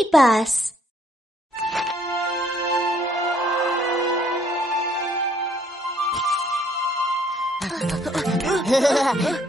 Скипас.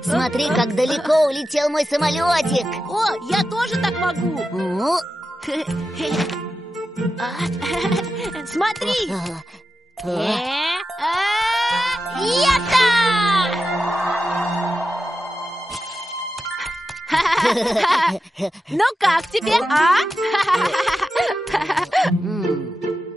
Смотри, как далеко улетел мой самолетик. О, я тоже так могу. А, Смотри. А, Ну как тебе, а?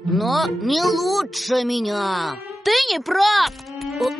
Но не лучше меня Ты не прав!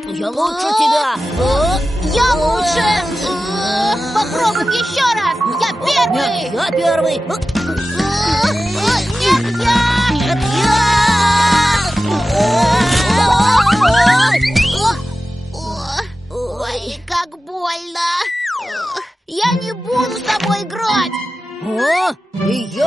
Я лучше тебя Я лучше! Э, Попробуем еще раз! Я первый! Я первый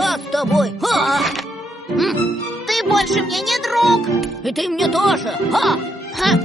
я с тобой Ха! Ты больше мне не друг! И ты мне тоже Ха! Ха.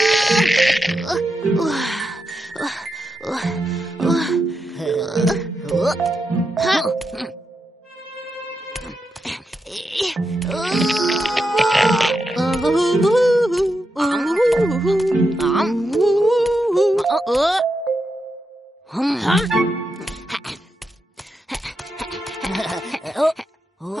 Э,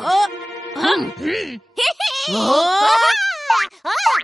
ха. О, о.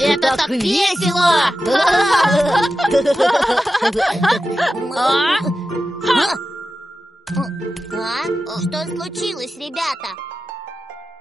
Это так весело! А? А? Что случилось, ребята?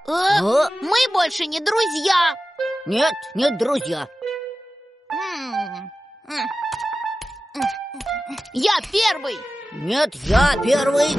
Э, О, Мы больше не друзья! нет, нет, друзья Я первый! Нет, я первый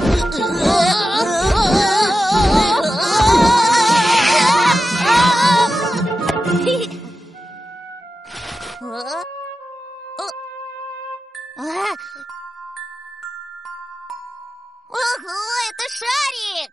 Ого, это шарик!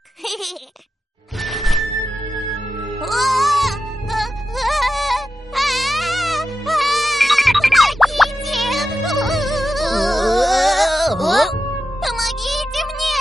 Помогите! Помогите мне!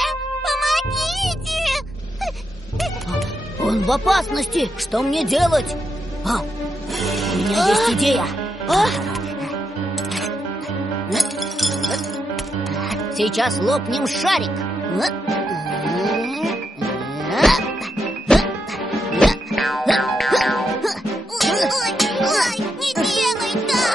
Помогите! Он в опасности Что мне делать? А, у меня есть идея Сейчас лопнем шарик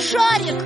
Шарик!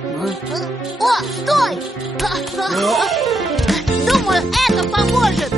О, стой! Думаю, это поможет!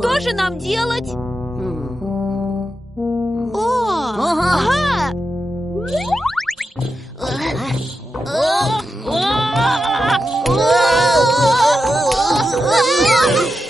Что же нам делать? О, Ага. ага!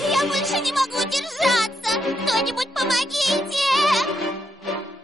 Я больше не могу держаться! Кто-нибудь помогите!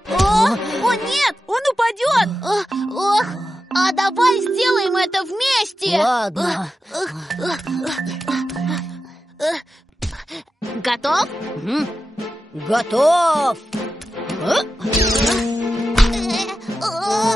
О, о, нет, он упадет! Ох, а давай сделаем это вместе! Ладно Готов? Мгм. Готов А? А? О,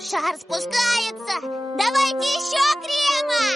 Шар спускается! Давайте еще крема!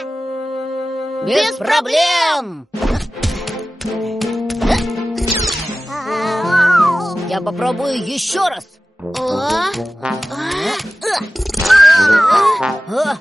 Без проблем Ау. Я попробую еще раз О, А,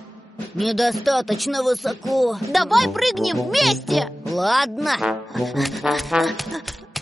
Недостаточно высоко. Давай прыгнем вместе! Ладно.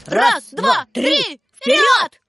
Раз, два, три, вперед!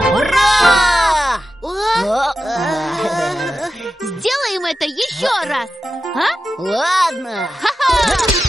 Ура! О, А, Сделаем это еще раз! А? Ладно.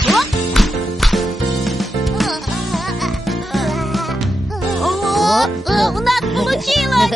О, э, у нас получилось!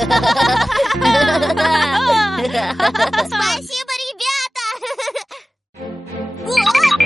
Спасибо, ребята! О, нет!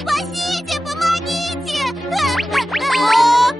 Спасите, помогите!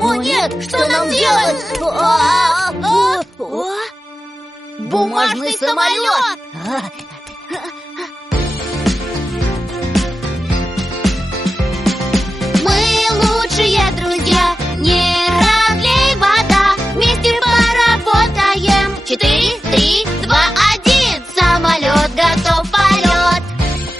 О, нет, что нам делать? А, а, а. Бумажный самолет!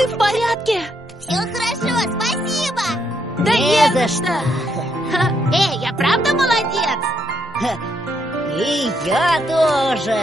Ты в порядке? Все хорошо, спасибо! Да Не за что. Эй, я правда молодец? И я тоже.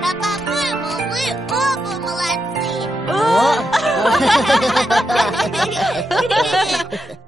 Да, по-моему, вы оба молодцы! О. 哈哈哈哈哈哈哈哈哈哈